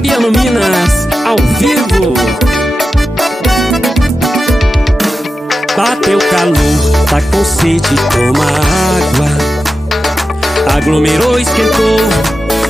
Fabiano Minas, ao vivo. Bateu calor, tá com sede, toma água. Aglomerou, esquentou.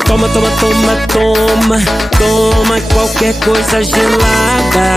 Toma, toma, toma, toma, toma qualquer coisa gelada.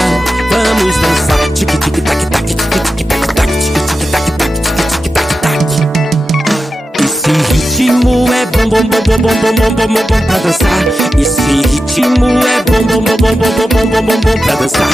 Vamos dançar, tic tic tac tac Esse ritmo é bom bom bom bom bom bom bom bom bom bom pra dançar. Esse ritmo é bom bom bom bom bom bom bom bom bom pra dançar.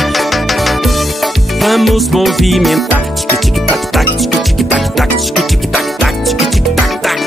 Vamos movimentar, tic tic tac tac tic tic tac tac tic tic tac tac tic tic tac tac.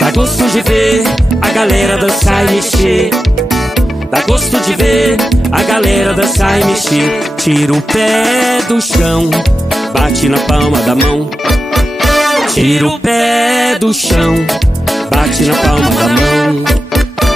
Dá gosto de ver a galera dançar e mexer. Dá gosto de ver a galera dançar e mexer. Tira o pé do chão, bate na palma da mão. Tira o pé do chão, bate na palma da mão.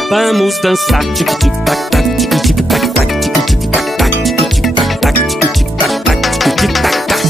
Vamos dançar, tic tic tac tac, tic tic tac tac, tic tic tac tac, tic tic tac tac, tic tic tac tac, tic tic tac tac.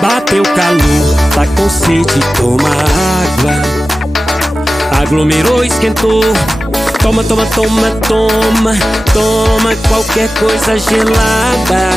Bateu calor, tá com sede, toma água. Aglomerou, esquentou. Toma, toma, toma, toma, toma qualquer coisa gelada.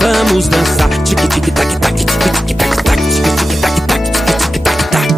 Vamos dançar, tic tic tac tac, tic tic tac tac, tic tic tac tac, tic tic tac tac.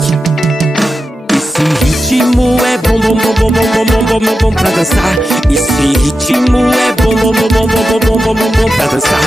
Esse ritmo é bom, bom, bom, bom, bom, bom, bom, bom, bom, pra dançar. Esse ritmo é bom, bom, bom, bom, bom, bom, bom, bom, bom pra dançar.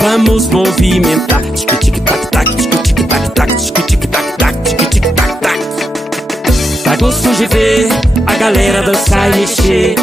Vamos movimentar, tic tic de ver a galera dançar e mexer.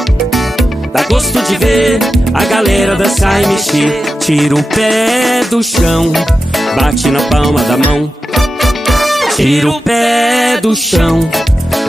Dá gosto de ver a galera dançar e mexer. Tira o pé do chão, bate na palma da mão. Tira o pé do chão,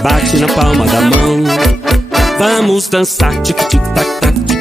bate na palma da mão. Vamos dançar, tic tic tac tac,